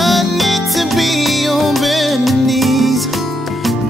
I need to be on bended knees,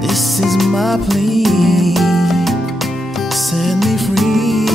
this is my plea. Set me free.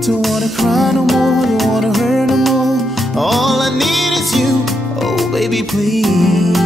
Don't wanna cry no more, don't wanna hurt no more. All I need is you. Oh, baby, please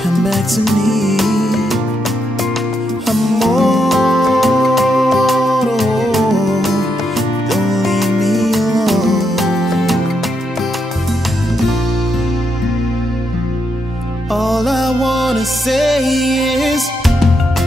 come back to me. wanna say is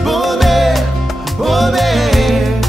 Oh babe,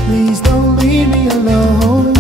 Please don't leave me alone.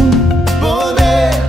Oh babe,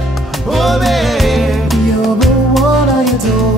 You're the one I adore.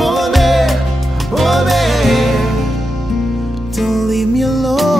Oh babe, Don't leave me alone.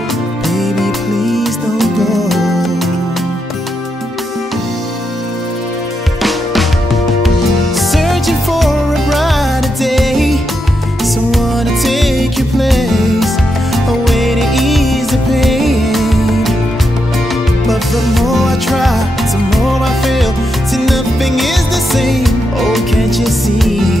The more I try, the more I feel See, nothing is the same Oh, can't you see?